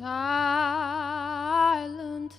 silent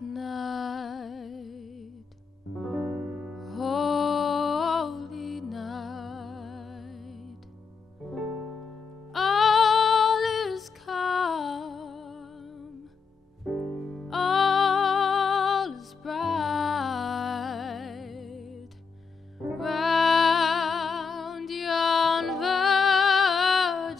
night.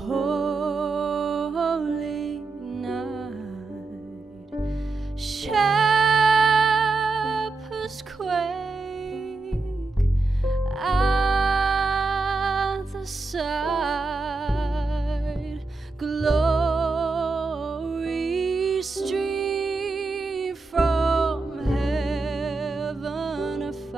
Oh.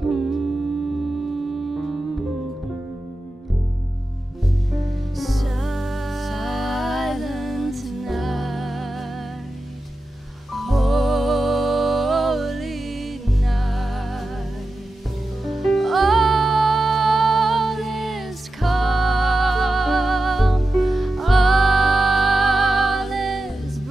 Hmm.